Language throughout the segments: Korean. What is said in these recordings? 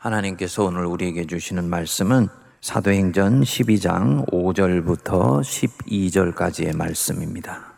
하나님께서 오늘 우리에게 주시는 말씀은 사도행전 12장 5절부터 12절까지의 말씀입니다.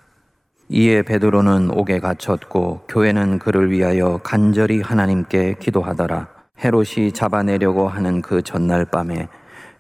이에 베드로는 옥에 갇혔고 교회는 그를 위하여 간절히 하나님께 기도하더라. 헤롯이 잡아내려고 하는 그 전날 밤에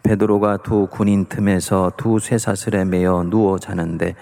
베드로가 두 군인 틈에서 두 쇠사슬에 매어 누워 자는데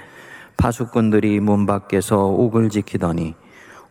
파수꾼들이 문 밖에서 옥을 지키더니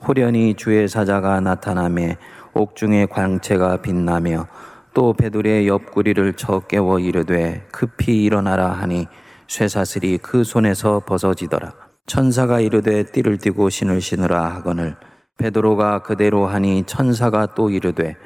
호련히 주의 사자가 나타나매 옥중의 광채가 빛나며 또 베드로의 옆구리를 쳐 깨워 이르되 급히 일어나라 하니 쇠사슬이 그 손에서 벗어지더라. 천사가 이르되 띠를 띠고 신을 신으라 하거늘 베드로가 그대로 하니 천사가 또 이르되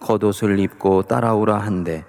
겉옷을 입고 따라오라 한데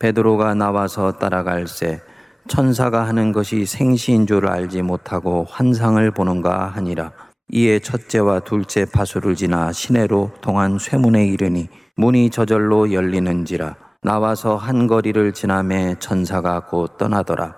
베드로가 나와서 따라갈새 천사가 하는 것이 생시인 줄 알지 못하고 환상을 보는가 하니라 이에 첫째와 둘째 파수를 지나 시내로 동안 쇠문에 이르니 문이 저절로 열리는지라. 나와서 한 거리를 지나매 천사가 곧 떠나더라.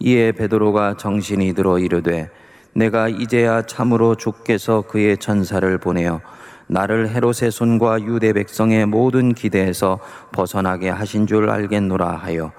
이에 베드로가 정신이 들어 이르되 내가 이제야 참으로 주께서 그의 천사를 보내어 나를 헤롯의 손과 유대 백성의 모든 기대에서 벗어나게 하신 줄 알겠노라 하여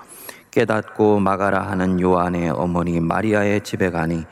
깨닫고 마가라 하는 요한의 어머니 마리아의 집에 가니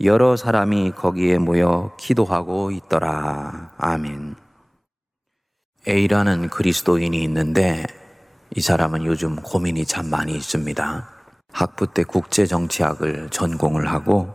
여러 사람이 거기에 모여 기도하고 있더라. 아멘. A라는 그리스도인이 있는데 이 사람은 요즘 고민이 참 많이 있습니다. 학부 때 국제정치학을 전공을 하고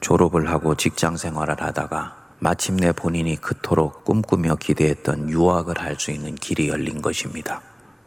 졸업을 하고 직장 생활을 하다가 마침내 본인이 그토록 꿈꾸며 기대했던 유학을 할 수 있는 길이 열린 것입니다.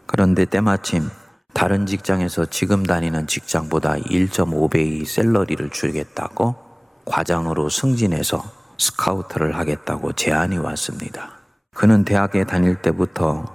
그런데 때마침 다른 직장에서 지금 다니는 직장보다 1.5배의 셀러리를 주겠다고 과장으로 승진해서 스카우트를 하겠다고 제안이 왔습니다. 그는 대학에 다닐 때부터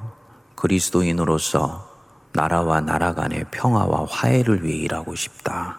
그리스도인으로서 나라와 나라 간의 평화와 화해를 위해 일하고 싶다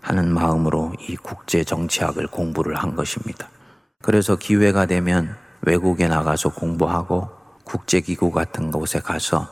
하는 마음으로 이 국제 정치학을 공부를 한 것입니다. 그래서 기회가 되면 외국에 나가서 공부하고 국제기구 같은 곳에 가서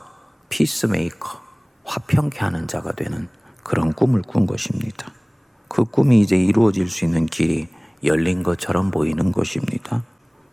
피스메이커, 화평케 하는 자가 되는 그런 꿈을 꾼 것입니다. 그 꿈이 이제 이루어질 수 있는 길이 열린 것처럼 보이는 것입니다.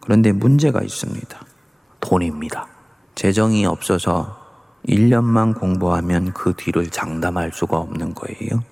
그런데 문제가 있습니다. 돈입니다. 재정이 없어서 1년만 공부하면 그 뒤를 장담할 수가 없는 거예요.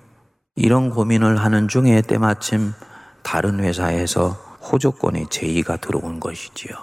이런 고민을 하는 중에 때마침 다른 회사에서 호조권의 제의가 들어온 것이지요.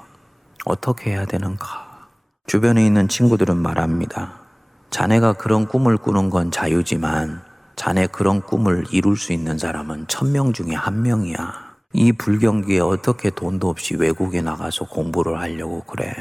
어떻게 해야 되는가? 주변에 있는 친구들은 말합니다. 자네가 그런 꿈을 꾸는 건 자유지만 자네 그런 꿈을 이룰 수 있는 사람은 천 명 중에 한 명이야. 이 불경기에 어떻게 돈도 없이 외국에 나가서 공부를 하려고 그래.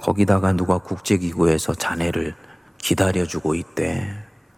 거기다가 누가 국제기구에서 자네를 기다려주고 있대.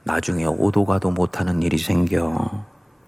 나중에 오도 가도 못하는 일이 생겨.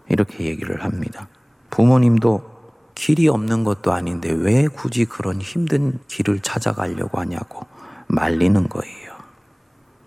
이렇게 얘기를 합니다. 부모님도 길이 없는 것도 아닌데 왜 굳이 그런 힘든 길을 찾아가려고 하냐고 말리는 거예요.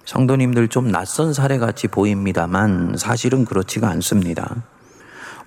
성도님들 좀 낯선 사례 같이 보입니다만 사실은 그렇지가 않습니다.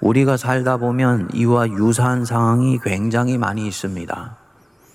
우리가 살다 보면 이와 유사한 상황이 굉장히 많이 있습니다.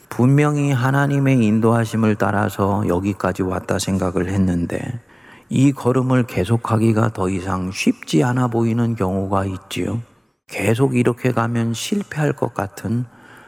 분명히 하나님의 인도하심을 따라서 여기까지 왔다 생각을 했는데 이 걸음을 계속하기가 더 이상 쉽지 않아 보이는 경우가 있지요. 계속 이렇게 가면 실패할 것 같은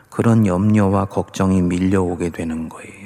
그런 염려와 걱정이 밀려오게 되는 거예요.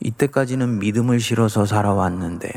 이때까지는 믿음을 실어서 살아왔는데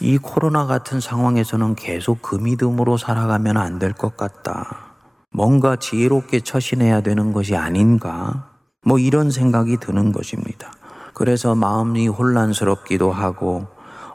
이 코로나 같은 상황에서는 계속 그 믿음으로 살아가면 안 될 것 같다. 뭔가 지혜롭게 처신해야 되는 것이 아닌가? 뭐 이런 생각이 드는 것입니다. 그래서 마음이 혼란스럽기도 하고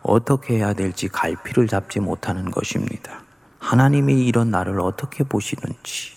어떻게 해야 될지 갈피를 잡지 못하는 것입니다. 하나님이 이런 나를 어떻게 보시는지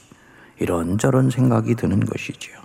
이런저런 생각이 드는 것이지요.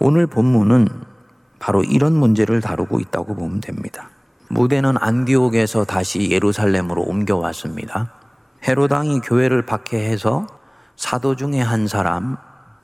오늘 본문은 바로 이런 문제를 다루고 있다고 보면 됩니다. 무대는 안디옥에서 다시 예루살렘으로 옮겨왔습니다. 헤로당이 교회를 박해해서 사도 중에 한 사람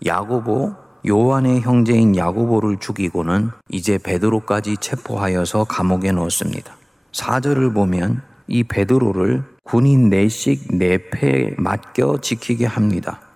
야고보 요한의 형제인 야고보를 죽이고는 이제 베드로까지 체포하여서 감옥에 넣었습니다. 사절을 보면 이 베드로를 군인 4씩 4패 맡겨 지키게 합니다.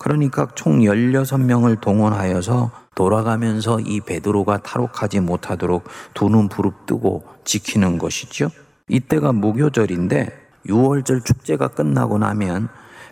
그러니까 총 16명을 동원하여서 돌아가면서 이 베드로가 탈옥하지 못하도록 두 눈 부릅뜨고 지키는 것이죠. 이때가 무교절인데 6월절 축제가 끝나고 나면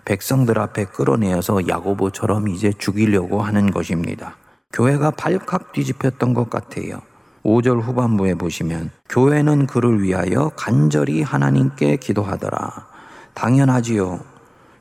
백성들 앞에 끌어내어서 야고보처럼 이제 죽이려고 하는 것입니다. 교회가 발칵 뒤집혔던 것 같아요. 5절 후반부에 보시면 교회는 그를 위하여 간절히 하나님께 기도하더라. 당연하지요.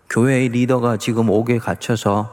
교회의 리더가 지금 옥에 갇혀서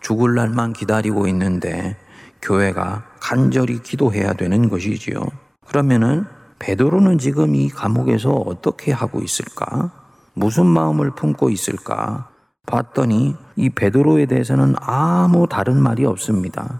죽을 날만 기다리고 있는데 교회가 간절히 기도해야 되는 것이지요. 그러면은 베드로는 지금 이 감옥에서 어떻게 하고 있을까? 무슨 마음을 품고 있을까? 봤더니 이 베드로에 대해서는 아무 다른 말이 없습니다.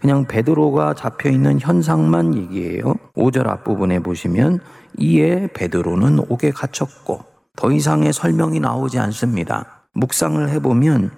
그냥 베드로가 잡혀 있는 현상만 얘기해요. 5절 앞부분에 보시면 이에 베드로는 옥에 갇혔고 더 이상의 설명이 나오지 않습니다. 묵상을 해보면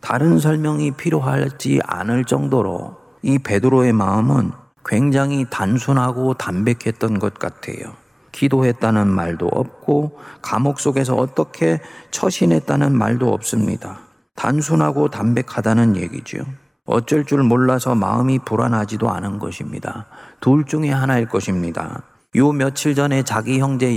다른 설명이 필요하지 않을 정도로 이 베드로의 마음은 굉장히 단순하고 담백했던 것 같아요. 기도했다는 말도 없고 감옥 속에서 어떻게 처신했다는 말도 없습니다. 단순하고 담백하다는 얘기죠. 어쩔 줄 몰라서 마음이 불안하지도 않은 것입니다. 둘 중에 하나일 것입니다. 요 며칠 전에 자기 형제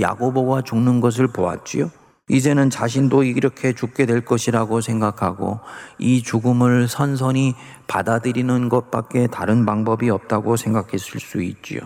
야고보가 죽는 것을 보았지요. 이제는 자신도 이렇게 죽게 될 것이라고 생각하고 이 죽음을 선선히 받아들이는 것밖에 다른 방법이 없다고 생각했을 수 있지요.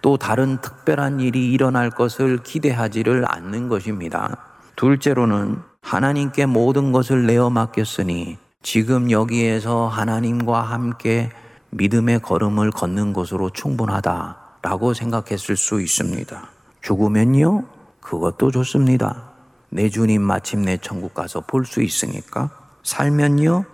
또 다른 특별한 일이 일어날 것을 기대하지를 않는 것입니다. 둘째로는 하나님께 모든 것을 내어 맡겼으니 지금 여기에서 하나님과 함께 믿음의 걸음을 걷는 것으로 충분하다라고 생각했을 수 있습니다. 죽으면요? 그것도 좋습니다. 내 주님 마침내 천국 가서 볼 수 있으니까 살면요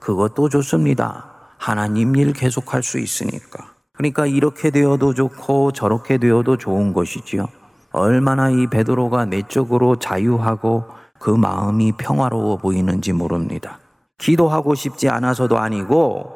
그것도 좋습니다. 하나님 일 계속할 수 있으니까. 그러니까 이렇게 되어도 좋고 저렇게 되어도 좋은 것이지요. 얼마나 이 베드로가 내적으로 자유하고 그 마음이 평화로워 보이는지 모릅니다. 기도하고 싶지 않아서도 아니고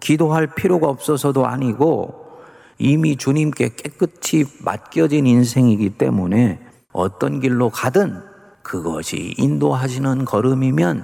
기도할 필요가 없어서도 아니고 이미 주님께 깨끗이 맡겨진 인생이기 때문에 어떤 길로 가든 그것이 인도하시는 걸음이면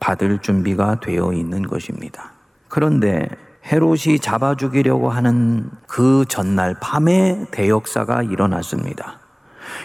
받을 준비가 되어 있는 것입니다. 그런데 헤롯이 잡아 죽이려고 하는 그 전날 밤에 대역사가 일어났습니다.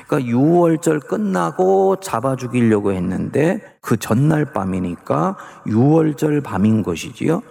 그러니까 6월절 끝나고 잡아 죽이려고 했는데 그 전날 밤이니까 6월절 밤인 것이지요.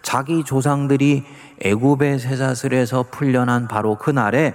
자기 조상들이 애굽의 쇠사슬에서 풀려난 바로 그날에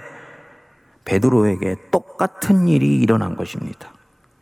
베드로에게 똑같은 일이 일어난 것입니다.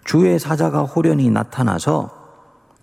주의 사자가 호련히 나타나서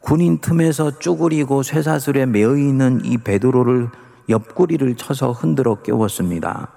군인 틈에서 쭈그리고 쇠사슬에 매어 있는 이 베드로를 옆구리를 쳐서 흔들어 깨웠습니다.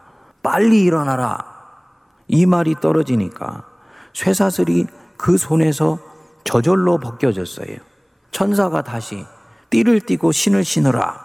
빨리 일어나라. 이 말이 떨어지니까 쇠사슬이 그 손에서 저절로 벗겨졌어요. 천사가 다시 띠를 띠고 신을 신으라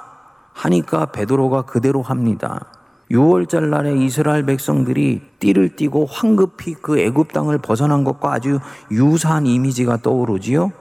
하니까 베드로가 그대로 합니다. 6월절 날에 이스라엘 백성들이 띠를 띠고 황급히 그 애굽 땅을 벗어난 것과 아주 유사한 이미지가 떠오르지요.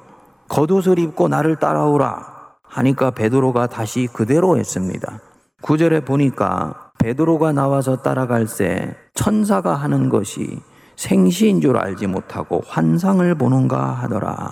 겉옷을 입고 나를 따라오라 하니까 베드로가 다시 그대로 했습니다. 구절에 보니까 베드로가 나와서 따라갈 때 천사가 하는 것이 생시인 줄 알지 못하고 환상을 보는가 하더라.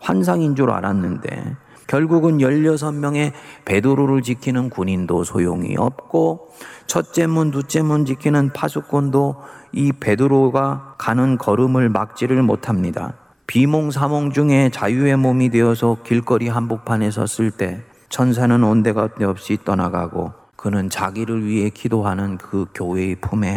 환상인 줄 알았는데 결국은 16명의 베드로를 지키는 군인도 소용이 없고 첫째 문, 둘째 문 지키는 파수꾼도 이 베드로가 가는 걸음을 막지를 못합니다. 비몽사몽 중에 자유의 몸이 되어서 길거리 한복판에 섰을 때 천사는 온데가 없이 떠나가고 그는 자기를 위해 기도하는 그 교회의 품에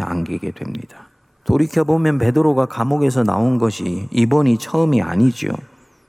안기게 됩니다. 돌이켜보면 베드로가 감옥에서 나온 것이 이번이 처음이 아니지요.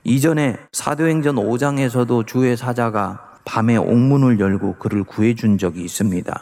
이전에 사도행전 5장에서도 주의 사자가 밤에 옥문을 열고 그를 구해준 적이 있습니다.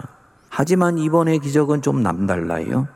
하지만 이번의 기적은 좀 남달라요.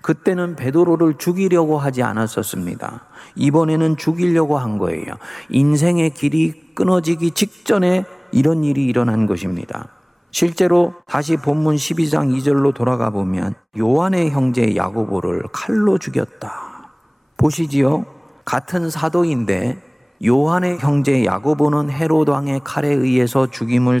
그때는 베드로를 죽이려고 하지 않았었습니다. 이번에는 죽이려고 한 거예요. 인생의 길이 끊어지기 직전에 이런 일이 일어난 것입니다. 실제로 다시 본문 12장 2절로 돌아가 보면 요한의 형제 야고보를 칼로 죽였다. 보시지요? 같은 사도인데 요한의 형제 야고보는 헤로드 왕의 칼에 의해서 죽임을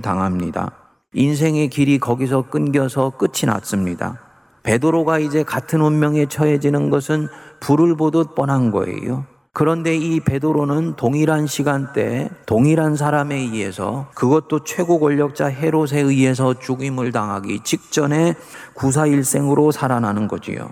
당합니다. 인생의 길이 거기서 끊겨서 끝이 났습니다. 베드로가 이제 같은 운명에 처해지는 것은 불을 보듯 뻔한 거예요. 그런데 이 베드로는 동일한 시간대에 동일한 사람에 의해서 그것도 최고 권력자 헤롯에 의해서 죽임을 당하기 직전에 구사일생으로 살아나는 거지요.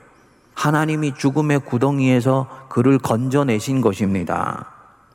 하나님이 죽음의 구덩이에서 그를 건져내신 것입니다.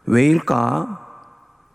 왜일까?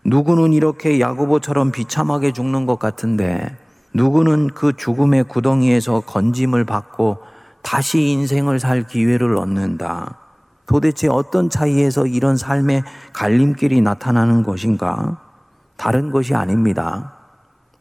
누구는 이렇게 야고보처럼 비참하게 죽는 것 같은데 누구는 그 죽음의 구덩이에서 건짐을 받고 다시 인생을 살 기회를 얻는다. 도대체 어떤 차이에서 이런 삶의 갈림길이 나타나는 것인가? 다른 것이 아닙니다.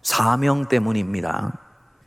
사명 때문입니다.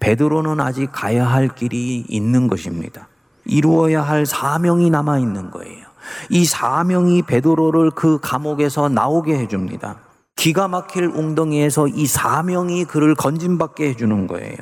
베드로는 아직 가야 할 길이 있는 것입니다. 이루어야 할 사명이 남아 있는 거예요. 이 사명이 베드로를 그 감옥에서 나오게 해줍니다. 기가 막힐 웅덩이에서 이 사명이 그를 건진받게 해주는 거예요.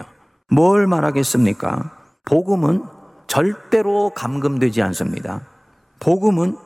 뭘 말하겠습니까? 복음은 절대로 감금되지 않습니다. 복음은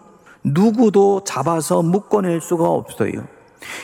누구도 잡아서 묶어낼 수가 없어요.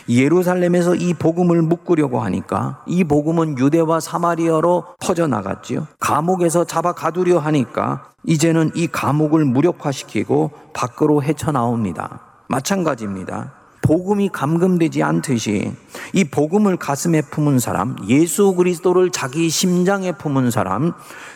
예루살렘에서 이 복음을 묶으려고 하니까 이 복음은 유대와 사마리아로 퍼져나갔지요. 감옥에서 잡아 가두려 하니까 이제는 이 감옥을 무력화시키고 밖으로 헤쳐나옵니다. 마찬가지입니다. 복음이 감금되지 않듯이 이 복음을 가슴에 품은 사람, 예수 그리스도를 자기 심장에 품은 사람,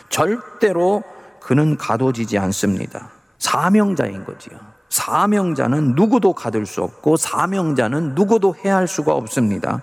절대로 그는 가둬지지 않습니다. 사명자인 거지요. 사명자는 누구도 가둘 수 없고 사명자는 누구도 해할 수가 없습니다.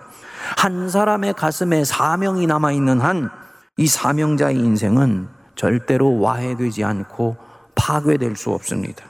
한 사람의 가슴에 사명이 남아 있는 한 이 사명자의 인생은 절대로 와해되지 않고 파괴될 수 없습니다.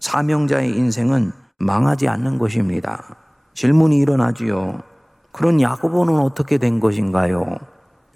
사명자의 인생은 망하지 않는 것입니다. 질문이 일어나지요. 그런 야고보는 어떻게 된 것인가요?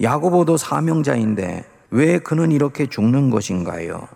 야고보도 사명자인데 왜 그는 이렇게 죽는 것인가요?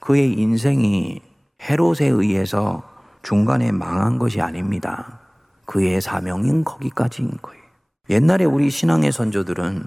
그의 인생이 헤롯에 의해서 중간에 망한 것이 아닙니다. 그의 사명인 거기까지인 거예요. 옛날에 우리 신앙의 선조들은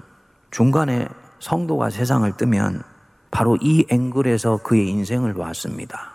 중간에 성도가 세상을 뜨면 바로 이 앵글에서 그의 인생을 봤습니다.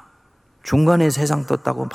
중간에 세상 떴다고 막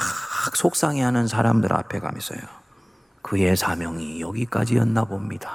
속상해하는 사람들 앞에 가면서요. 그의 사명이 여기까지였나 봅니다.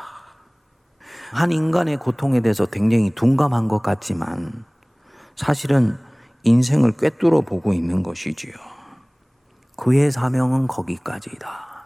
한 인간의 고통에 대해서 굉장히 둔감한 것 같지만 사실은 인생을 꿰뚫어 보고 있는 것이지요. 그의 사명은 거기까지다.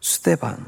스테반,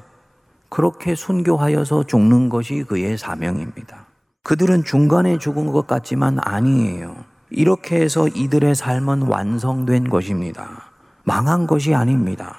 그렇게 순교하여서 죽는 것이 그의 사명입니다. 그들은 중간에 죽은 것 같지만 아니에요. 이렇게 해서 이들의 삶은 완성된 것입니다. 망한 것이 아닙니다.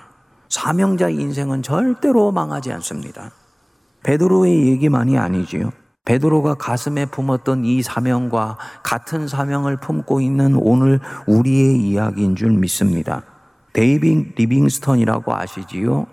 사명자 인생은 절대로 망하지 않습니다. 베드로의 얘기만이 아니지요. 베드로가 가슴에 품었던 이 사명과 같은 사명을 품고 있는 오늘 우리의 이야기인 줄 믿습니다. 데이빗 리빙스턴이라고 아시지요?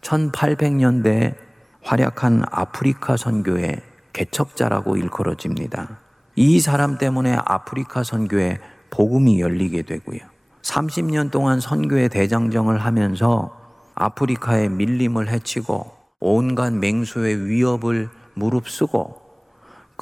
1800년대 활약한 아프리카 선교의 개척자라고 일컬어집니다. 이 사람 때문에 아프리카 선교에 복음이 열리게 되고요. 30년 동안 선교의 대장정을 하면서 아프리카의 밀림을 헤치고 온갖 맹수의 위협을 무릅쓰고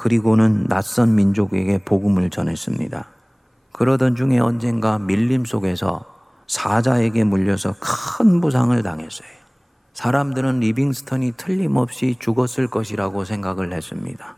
그리고는 낯선 민족에게 복음을 전했습니다. 그러던 중에 언젠가 밀림 속에서 사자에게 물려서 큰 부상을 당했어요. 사람들은 리빙스턴이 틀림없이 죽었을 것이라고 생각을 했습니다.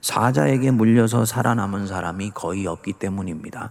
사자에게 물려서 살아남은 사람이 거의 없기 때문입니다.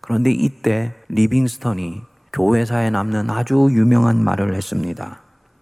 그런데 이때 리빙스턴이 교회사에 남는 아주 유명한 말을 했습니다.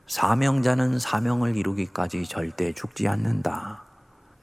사명자는 사명을 이루기까지 절대 죽지 않는다.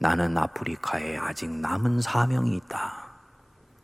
나는 아프리카에 아직 남은 사명이 있다.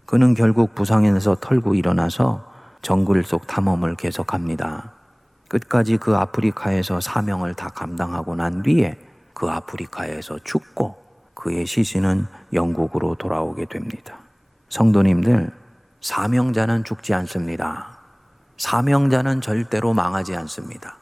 그는 결국 부상에서 털고 일어나서 정글 속 탐험을 계속합니다. 끝까지 그 아프리카에서 사명을 다 감당하고 난 뒤에 그 아프리카에서 죽고 그의 시신은 영국으로 돌아오게 됩니다. 성도님들, 사명자는 죽지 않습니다. 사명자는 절대로 망하지 않습니다.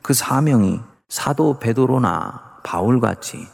그 사명이 사도 베드로나 바울같이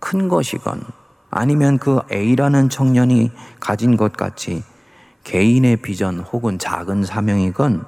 큰 것이건 아니면 그 A라는 청년이 가진 것 같이 개인의 비전 혹은 작은 사명이건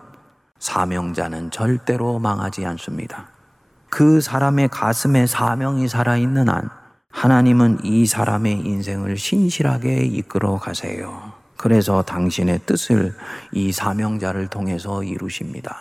사명자는 절대로 망하지 않습니다. 그 사람의 가슴에 사명이 살아있는 한 하나님은 이 사람의 인생을 신실하게 이끌어 가세요. 그래서 당신의 뜻을 이 사명자를 통해서 이루십니다.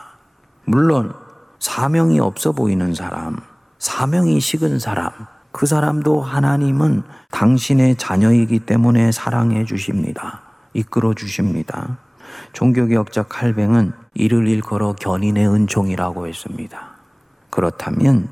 물론 사명이 없어 보이는 사람, 사명이 식은 사람, 그 사람도 하나님은 당신의 자녀이기 때문에 사랑해 주십니다. 이끌어 주십니다. 종교개혁자 칼뱅은 이를 일컬어 견인의 은총이라고 했습니다. 그렇다면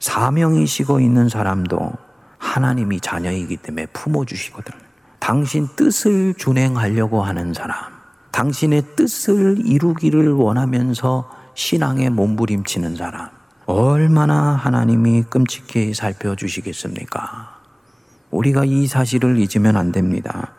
사명이 식어 있는 사람도 하나님이 자녀이기 때문에 품어주시거든. 당신 뜻을 준행하려고 하는 사람, 당신의 뜻을 이루기를 원하면서 신앙에 몸부림치는 사람, 얼마나 하나님이 끔찍히 살펴주시겠습니까? 우리가 이 사실을 잊으면 안 됩니다.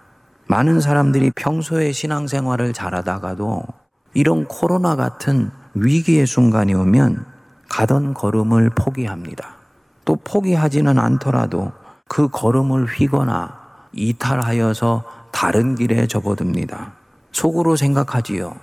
많은 사람들이 평소에 신앙생활을 잘하다가도 이런 코로나 같은 위기의 순간이 오면 가던 걸음을 포기합니다. 또 포기하지는 않더라도 그 걸음을 휘거나 이탈하여서 다른 길에 접어듭니다. 속으로 생각하지요.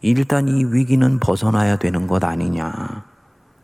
일단 이 위기는 벗어나야 되는 것 아니냐.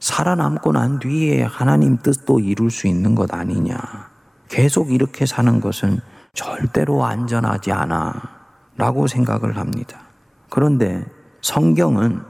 살아남고 난 뒤에 하나님 뜻도 이룰 수 있는 것 아니냐. 계속 이렇게 사는 것은 절대로 안전하지 않아. 라고 생각을 합니다. 그런데 성경은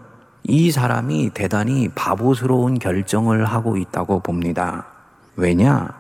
이 사람이 대단히 바보스러운 결정을 하고 있다고 봅니다. 왜냐?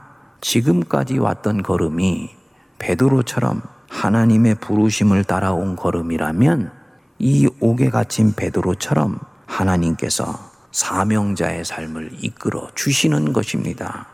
지금까지 왔던 걸음이 베드로처럼 하나님의 부르심을 따라온 걸음이라면 이 옥에 갇힌 베드로처럼 하나님께서 사명자의 삶을 이끌어 주시는 것입니다.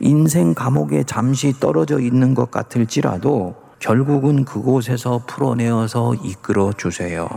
인생 감옥에 잠시 떨어져 있는 것 같을지라도 결국은 그곳에서 풀어내어서 이끌어 주세요.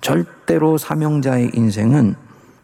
절대로 사명자의 인생은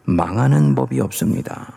망하는 법이 없습니다.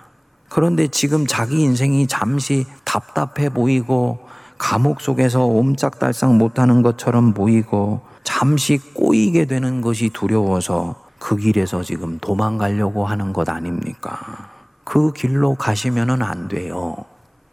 그런데 지금 자기 인생이 잠시 답답해 보이고 감옥 속에서 옴짝달싹 못하는 것처럼 보이고 잠시 꼬이게 되는 것이 두려워서 그 길에서 지금 도망가려고 하는 것 아닙니까? 그 길로 가시면은 안 돼요.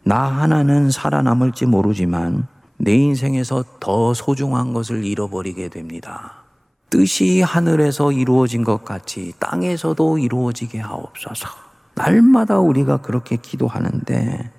나 하나는 살아남을지 모르지만 내 인생에서 더 소중한 것을 잃어버리게 됩니다. 뜻이 하늘에서 이루어진 것 같이 땅에서도 이루어지게 하옵소서. 날마다 우리가 그렇게 기도하는데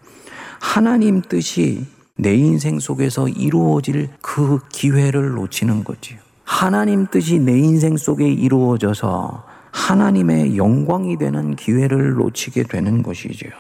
하나님 뜻이 내 인생 속에서 이루어질 그 기회를 놓치는 거지요. 하나님 뜻이 내 인생 속에 이루어져서 하나님의 영광이 되는 기회를 놓치게 되는 것이지요.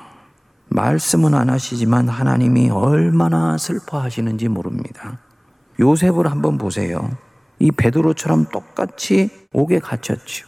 말씀은 안 하시지만 하나님이 얼마나 슬퍼하시는지 모릅니다. 요셉을 한번 보세요. 이 베드로처럼 똑같이 옥에 갇혔지요.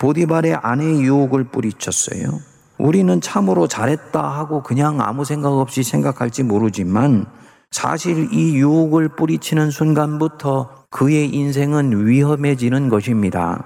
보디발의 아내의 유혹을 뿌리쳤어요. 우리는 참으로 잘했다 하고 그냥 아무 생각 없이 생각할지 모르지만 사실 이 유혹을 뿌리치는 순간부터 그의 인생은 위험해지는 것입니다.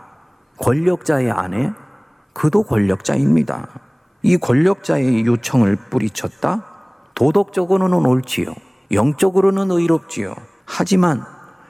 권력자의 아내, 그도 권력자입니다. 이 권력자의 요청을 뿌리쳤다? 도덕적으로는 옳지요. 영적으로는 의롭지요. 하지만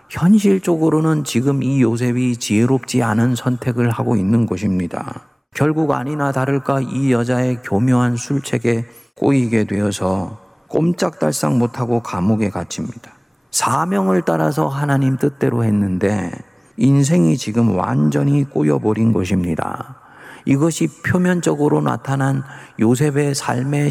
현실적으로는 지금 이 요셉이 지혜롭지 않은 선택을 하고 있는 것입니다. 결국 아니나 다를까 이 여자의 교묘한 술책에 꼬이게 되어서 꼼짝달싹 못하고 감옥에 갇힙니다. 사명을 따라서 하나님 뜻대로 했는데 인생이 지금 완전히 꼬여버린 것입니다. 이것이 표면적으로 나타난 요셉의 삶의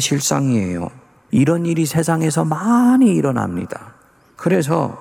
실상이에요. 이런 일이 세상에서 많이 일어납니다. 그래서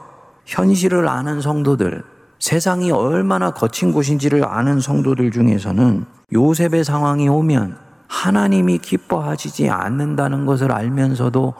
현실을 아는 성도들, 세상이 얼마나 거친 곳인지를 아는 성도들 중에서는 요셉의 상황이 오면 하나님이 기뻐하시지 않는다는 것을 알면서도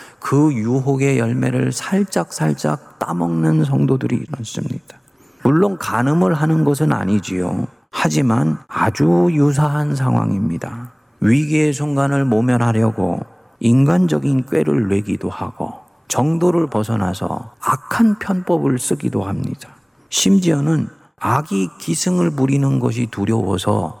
그 유혹의 열매를 살짝 살짝 따먹는 성도들이 많습니다. 물론 간음을 하는 것은 아니지요. 하지만 아주 유사한 상황입니다. 위기의 순간을 모면하려고 인간적인 꾀를 내기도 하고 정도를 벗어나서 악한 편법을 쓰기도 합니다. 심지어는 악이 기승을 부리는 것이 두려워서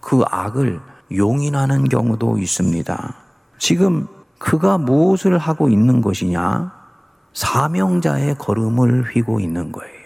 그 악을 용인하는 경우도 있습니다. 지금 그가 무엇을 하고 있는 것이냐? 사명자의 걸음을 휘고 있는 거예요.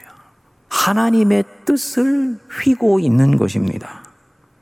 하나님의 뜻을 휘고 있는 것입니다.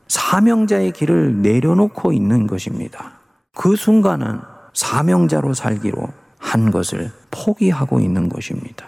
사명자의 길을 내려놓고 있는 것입니다. 그 순간은 사명자로 살기로 한 것을 포기하고 있는 것입니다.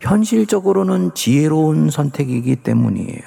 현실적으로는 지혜로운 선택이기 때문이에요.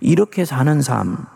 이렇게 사는 삶,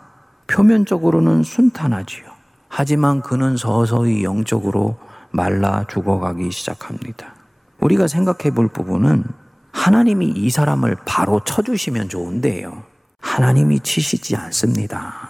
표면적으로는 순탄하지요. 하지만 그는 서서히 영적으로 말라 죽어가기 시작합니다. 우리가 생각해 볼 부분은 하나님이 이 사람을 바로 쳐주시면 좋은데요. 하나님이 치시지 않습니다.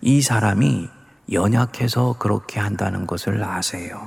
이 사람이 연약해서 그렇게 한다는 것을 아세요.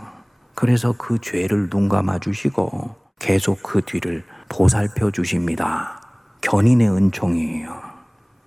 그래서 그 죄를 눈 감아 주시고 계속 그 뒤를 보살펴 주십니다. 견인의 은총이에요.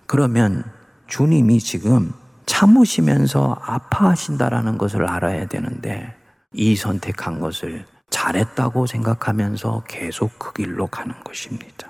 그러면 주님이 지금 참으시면서 아파하신다라는 것을 알아야 되는데 이 선택한 것을 잘했다고 생각하면서 계속 그 길로 가는 것입니다.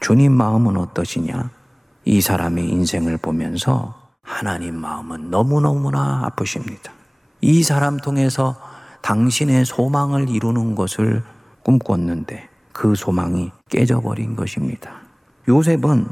주님 마음은 어떠시냐? 이 사람의 인생을 보면서 하나님 마음은 너무너무나 아프십니다. 이 사람 통해서 당신의 소망을 이루는 것을 꿈꿨는데 그 소망이 깨져버린 것입니다. 요셉은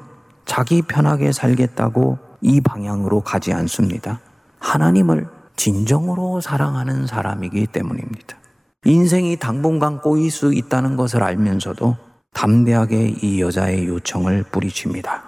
자기 편하게 살겠다고 이 방향으로 가지 않습니다. 하나님을 진정으로 사랑하는 사람이기 때문입니다. 인생이 당분간 꼬일 수 있다는 것을 알면서도 담대하게 이 여자의 요청을 뿌리칩니다.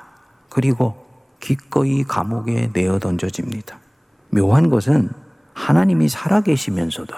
그리고 기꺼이 감옥에 내어 던져집니다. 묘한 것은 하나님이 살아계시면서도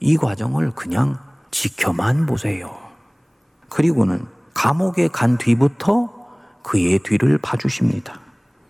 이 과정을 그냥 지켜만 보세요. 그리고는 감옥에 간 뒤부터 그의 뒤를 봐주십니다.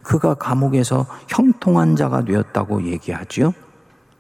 그가 감옥에서 형통한 자가 되었다고 얘기하죠.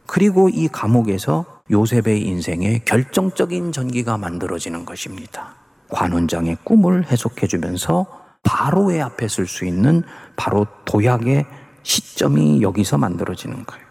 그리고 이 감옥에서 요셉의 인생에 결정적인 전기가 만들어지는 것입니다. 관원장의 꿈을 해석해 주면서 바로의 앞에 쓸수 있는 바로 도약의 시점이 여기서 만들어지는 거예요.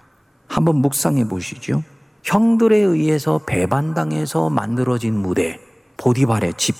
한번 묵상해 보시죠. 형들에 의해서 배반당해서 만들어진 무대, 보디발의 집,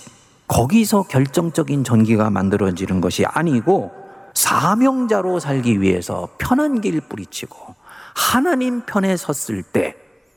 거기서 결정적인 전기가 만들어지는 것이 아니고 사명자로 살기 위해서 편한 길 뿌리치고 하나님 편에 섰을 때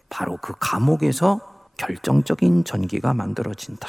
바로 그 감옥에서 결정적인 전기가 만들어진다.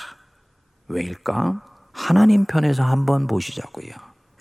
왜일까? 하나님 편에서 한번 보시자고요.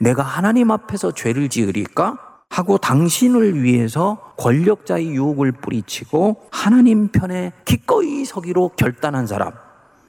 내가 하나님 앞에서 죄를 지으리까? 하고 당신을 위해서 권력자의 유혹을 뿌리치고 하나님 편에 기꺼이 서기로 결단한 사람.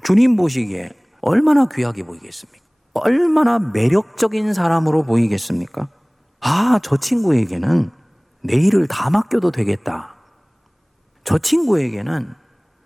주님 보시기에 얼마나 귀하게 보이겠습니까? 얼마나 매력적인 사람으로 보이겠습니까? 아, 저 친구에게는 내 일을 다 맡겨도 되겠다. 저 친구에게는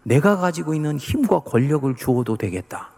내가 가지고 있는 힘과 권력을 주어도 되겠다.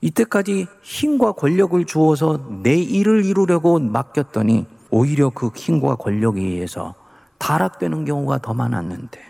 이때까지 힘과 권력을 주어서 내 일을 이루려고 맡겼더니 오히려 그 힘과 권력에 의해서 타락되는 경우가 더 많았는데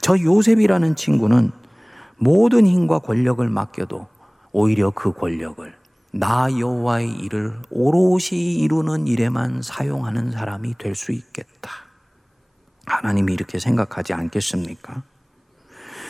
저 요셉이라는 친구는 모든 힘과 권력을 맡겨도 오히려 그 권력을 나 여호와의 일을 오롯이 이루는 일에만 사용하는 사람이 될 수 있겠다. 하나님이 이렇게 생각하지 않겠습니까?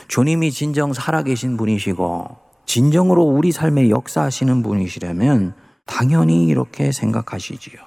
주님이 진정 살아계신 분이시고 진정으로 우리 삶에 역사하시는 분이시라면 당연히 이렇게 생각하시지요.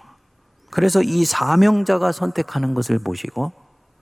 그래서 이 사명자가 선택하는 것을 보시고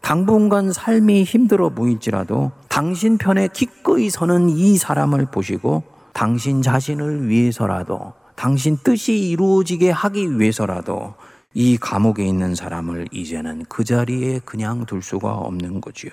당분간 삶이 힘들어 보일지라도 당신 편에 기꺼이 서는 이 사람을 보시고 당신 자신을 위해서라도 당신 뜻이 이루어지게 하기 위해서라도 이 감옥에 있는 사람을 이제는 그 자리에 그냥 둘 수가 없는 거지요.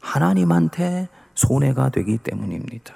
하나님한테 손해가 되기 때문입니다.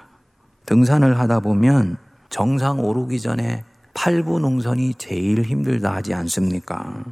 등산을 하다 보면 정상 오르기 전에 팔부 농선이 제일 힘들다 하지 않습니까?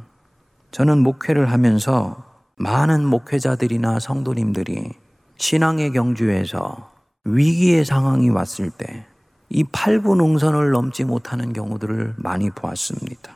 저는 목회를 하면서 많은 목회자들이나 성도님들이 신앙의 경주에서 위기의 상황이 왔을 때이 팔부 농선을 넘지 못하는 경우들을 많이 보았습니다.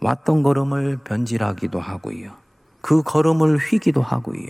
왔던 걸음을 변질하기도 하고요. 그 걸음을 휘기도 하고요.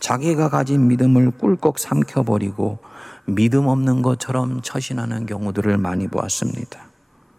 자기가 가진 믿음을 꿀꺽 삼켜버리고 믿음 없는 것처럼 처신하는 경우들을 많이 보았습니다.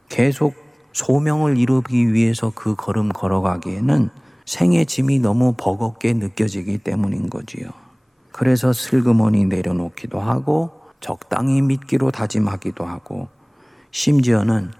계속 소명을 이루기 위해서 그 걸음 걸어가기에는 생의 짐이 너무 버겁게 느껴지기 때문인 거지요. 그래서 슬그머니 내려놓기도 하고 적당히 믿기로 다짐하기도 하고 심지어는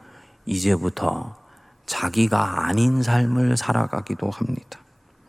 이제부터 자기가 아닌 삶을 살아가기도 합니다.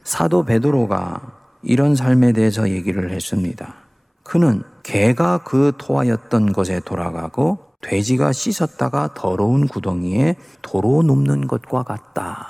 사도 베드로가 이런 삶에 대해서 얘기를 했습니다. 그는 개가 그 토하였던 것에 돌아가고 돼지가 씻었다가 더러운 구덩이에 도로 눕는 것과 같다.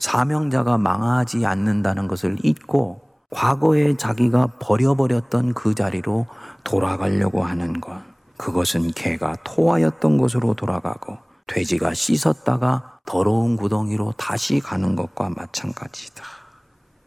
사명자가 망하지 않는다는 것을 잊고 과거에 자기가 버려버렸던 그 자리로 돌아가려고 하는 것. 그것은 개가 토하였던 곳으로 돌아가고 돼지가 씻었다가 더러운 구덩이로 다시 가는 것과 마찬가지다.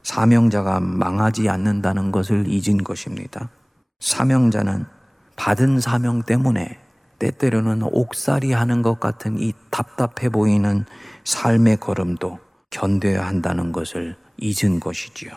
사명자가 망하지 않는다는 것을 잊은 것입니다. 사명자는 받은 사명 때문에 때때로는 옥살이 하는 것 같은 이 답답해 보이는 삶의 걸음도 견뎌야 한다는 것을 잊은 것이지요.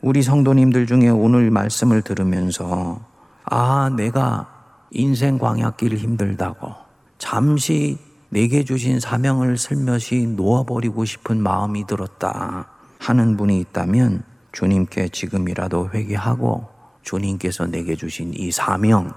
우리 성도님들 중에 오늘 말씀을 들으면서 아, 내가 인생 광야길 힘들다고 잠시 내게 주신 사명을 슬며시 놓아버리고 싶은 마음이 들었다 하는 분이 있다면 주님께 지금이라도 회개하고 주님께서 내게 주신 이 사명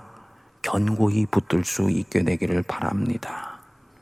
견고히 붙들 수 있게 되기를 바랍니다.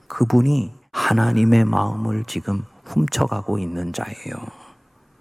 그분이 하나님의 마음을 지금 훔쳐가고 있는 자예요.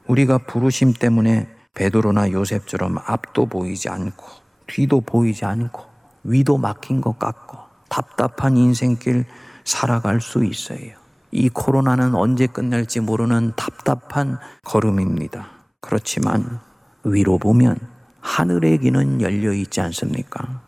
우리가 부르심 때문에 베드로나 요셉처럼 앞도 보이지 않고 뒤도 보이지 않고 위도 막힌 것 같고 답답한 인생길 살아갈 수 있어요. 이 코로나는 언제 끝날지 모르는 답답한 걸음입니다. 그렇지만 위로 보면 하늘의 길은 열려 있지 않습니까?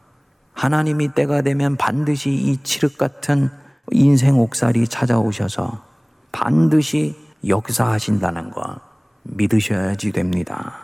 하나님이 때가 되면 반드시 이 칠흑 같은 인생 옥살이 찾아오셔서 반드시 역사하신다는 거 믿으셔야지 됩니다.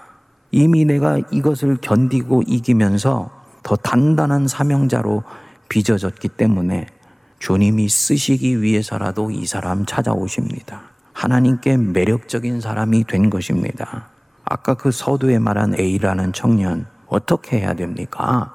이미 내가 이것을 견디고 이기면서 더 단단한 사명자로 빚어졌기 때문에 주님이 쓰시기 위해서라도 이 사람 찾아오십니다. 하나님께 매력적인 사람이 된 것입니다. 아까 그 서두에 말한 A라는 청년 어떻게 해야 됩니까?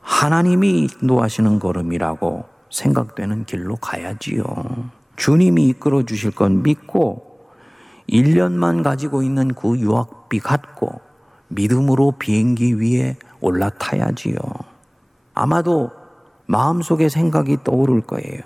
하나님이 인도하시는 걸음이라고 생각되는 길로 가야지요. 주님이 이끌어 주실 건 믿고 1년만 가지고 있는 그 유학비 갖고 믿음으로 비행기 위에 올라타야지요. 아마도 마음속에 생각이 떠오를 거예요.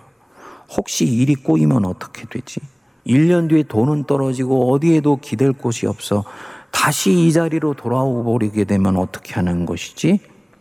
혹시 일이 꼬이면 어떻게 되지? 1년 뒤에 돈은 떨어지고 어디에도 기댈 곳이 없어 다시 이 자리로 돌아오 버리게 되면 어떻게 하는 것이지?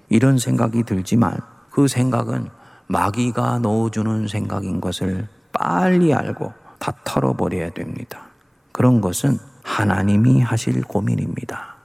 이런 생각이 들지만 그 생각은 마귀가 넣어주는 생각인 것을 빨리 알고 다 털어버려야 됩니다. 그런 것은 하나님이 하실 고민입니다.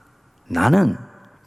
나는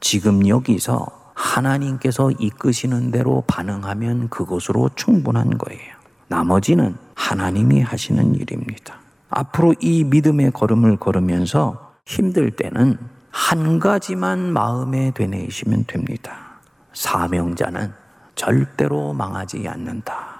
지금 여기서 하나님께서 이끄시는 대로 반응하면 그것으로 충분한 거예요. 나머지는 하나님이 하시는 일입니다. 앞으로 이 믿음의 걸음을 걸으면서 힘들 때는 한 가지만 마음에 되뇌시면 됩니다. 사명자는 절대로 망하지 않는다.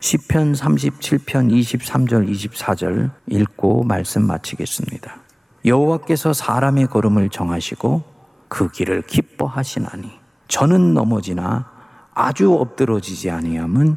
시편 37편 23절 24절 읽고 말씀 마치겠습니다. 여호와께서 사람의 걸음을 정하시고 그 길을 기뻐하시나니 저는 넘어지나 아주 엎드러지지 아니함은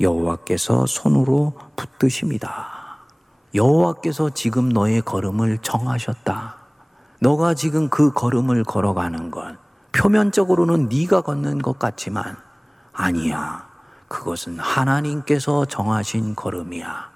여호와께서 손으로 붙드십니다. 여호와께서 지금 너의 걸음을 정하셨다. 너가 지금 그 걸음을 걸어가는 건 표면적으로는 네가 걷는 것 같지만 아니야. 그것은 하나님께서 정하신 걸음이야.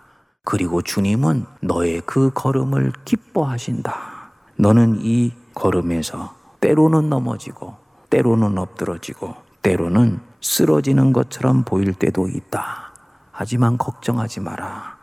그리고 주님은 너의 그 걸음을 기뻐하신다. 너는 이 걸음에서 때로는 넘어지고, 때로는 엎드러지고, 때로는 쓰러지는 것처럼 보일 때도 있다. 하지만 걱정하지 마라.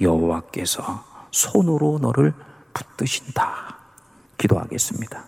여호와께서 손으로 너를 붙드신다. 기도하겠습니다.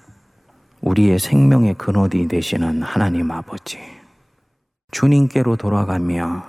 우리의 생명의 근원이 되시는 하나님 아버지. 주님께로 돌아가며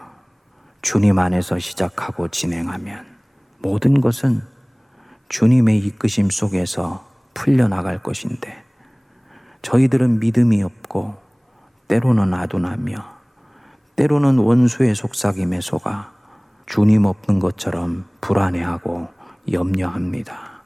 주님 안에서 시작하고 진행하면 모든 것은 주님의 이끄심 속에서 풀려나갈 것인데 저희들은 믿음이 없고 때로는 아둔하며 때로는 원수의 속삭임에 속아 주님 없는 것처럼 불안해하고 염려합니다.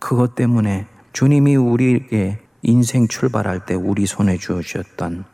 그것 때문에 주님이 우리에게 인생 출발할 때 우리 손에 주셨던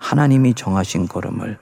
하나님이 정하신 걸음을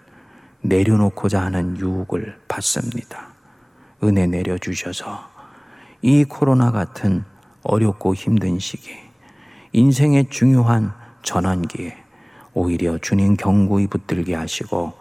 내려놓고자 하는 유혹을 받습니다. 은혜 내려주셔서 이 코로나 같은 어렵고 힘든 시기, 인생의 중요한 전환기에 오히려 주님 경고히 붙들게 하시고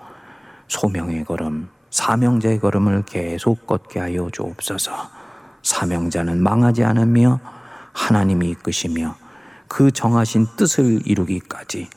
소명의 걸음, 사명자의 걸음을 계속 걷게 하여 주옵소서. 사명자는 망하지 않으며 하나님이 이끄시며 그 정하신 뜻을 이루기까지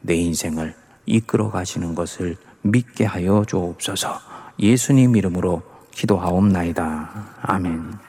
내 인생을 이끌어 가시는 것을 믿게 하여 주옵소서. 예수님 이름으로 기도하옵나이다. 아멘.